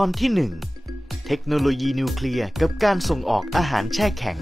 ตอนที่ 1 เทคโนโลยีนิวเคลียร์กับการส่งออกอาหารแช่แข็ง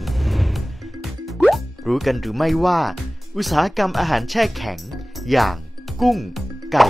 รู้กันหรือไม่ว่า อุตสาหกรรมอาหารแช่แข็ง อย่าง กุ้ง ไก่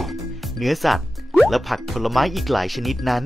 เนื้อสัตว์ และผักผลไม้อีกหลายชนิดนั้น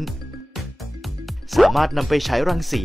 สามารถนำไปใช้รังสี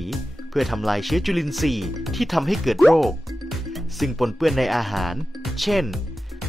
เพื่อทำลายเชื้อจุลินทรีย์ที่ทำให้เกิดโรค ซึ่งปนเปื้อนในอาหาร เช่น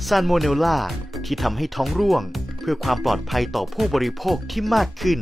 ซานโมเนลลาที่ทำให้ท้องร่วง เพื่อความปลอดภัยต่อผู้บริโภคที่มากขึ้น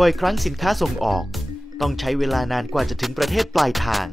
บ่อยครั้งสินค้าส่งออก ต้องใช้เวลานานกว่าจะถึงประเทศปลายทาง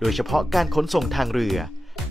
โดยเฉพาะการขนส่งทางเรือ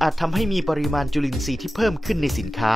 อาจทำให้มีปริมาณจุลินทรีย์ที่เพิ่มขึ้นในสินค้า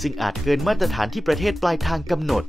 ซึ่งอาจเกินมาตรฐานที่ประเทศปลายทางกำหนด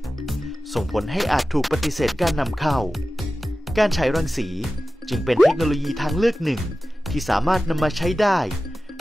ส่งผลให้อาจถูกปฏิเสธการนำเข้า การฉายรังสีจึงเป็นเทคโนโลยีทางเลือกหนึ่ง ที่สามารถนำมาใช้ได้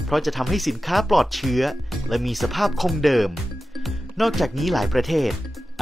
เพราะจะทำให้สินค้าปลอดเชื้อ และมีสภาพคงเดิม นอกจากนี้หลายประเทศ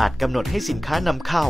อาจกำหนดให้สินค้านำเข้า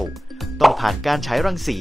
ต้องผ่านการฉายรังสี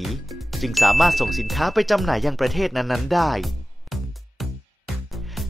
จึงสามารถส่งสินค้าไปจำหน่ายยังประเทศนั้นๆได้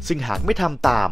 ซึ่งหากไม่ทำตาม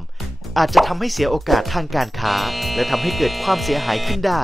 อาจจะทำให้เสียโอกาสทางการค้า และทำให้เกิดความเสียหายขึ้นได้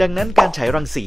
ดังนั้นการฉายรังสี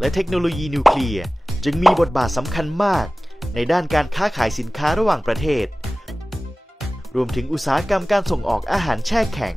และเทคโนโลยีนิวเคลียร์จึงมีบทบาทสำคัญมาก ในด้านการค้าขายสินค้าระหว่างประเทศ รวมถึงอุตสาหกรรมการส่งออกอาหารแช่แข็ง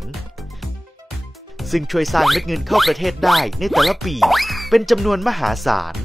ซึ่งช่วยสร้างเม็ดเงินเข้าประเทศได้ในแต่ละปี เป็นจำนวนมหาศาล